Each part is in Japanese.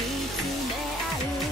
見つめ合う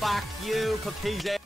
Fuck you, Caucasian.